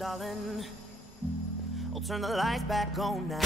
darling. I'll turn the lights back on now.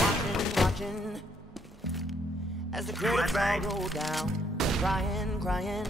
Watching, watching. As the credits all roll down. Crying, crying.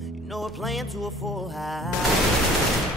You know we're playing to a full house.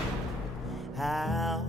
House.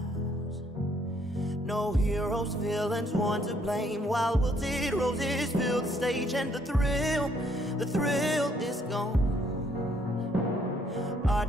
No heroes, villains, one to blame. While wilted roses fill the stage, and the thrill, the thrill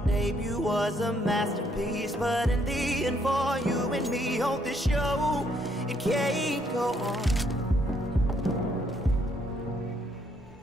debut was a masterpiece, but in the end, for you and me on this show, it can't go on.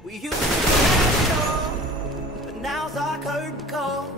We used to be show, but now's our curtain call.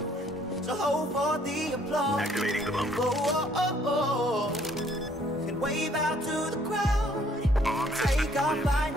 So hold for the applause. Activating the bump. Oh, oh, oh, oh. And wave out to the crowd. Take our flight